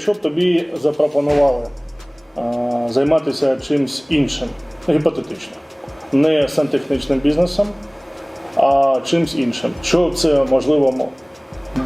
якщо б тобі запропонували е, займатися чимось іншим, гіпотетично, не сантехнічним бізнесом, а чимось іншим, що це можливо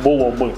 було би?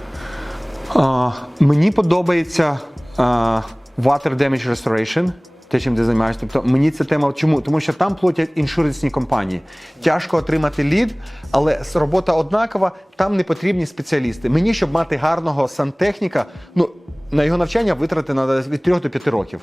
А, мені подобається а, Water Damage Restoration. Те, чим ти займаєшся. Тобто мені ця тема чому? Тому що там платять іншуренсні компанії. Тяжко отримати лід, але робота однакова, там не потрібні спеціалісти. Мені, щоб мати гарного сантехніка, ну на його навчання витрати треба від 3 до 5 років.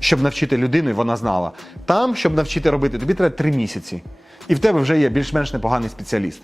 Щоб навчити людину, і вона знала. Там, щоб навчити робити, тобі треба 3 місяці. І в тебе вже є більш-менш непоганий спеціаліст.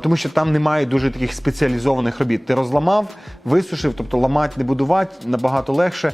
Тому що там немає дуже таких спеціалізованих робіт. Ти розламав, висушив, тобто ламати, не будувати набагато легше.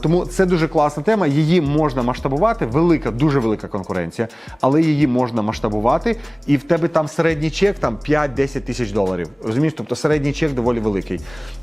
Тому це дуже класна тема. Її можна масштабувати. Велика, дуже велика конкуренція, але її можна масштабувати. І в тебе там середній чек там 5-10 тисяч доларів. Розумієш? Тобто середній чек доволі великий.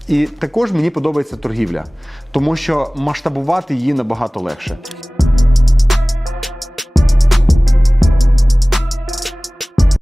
І також мені подобається торгівля, тому що масштабувати її набагато легше.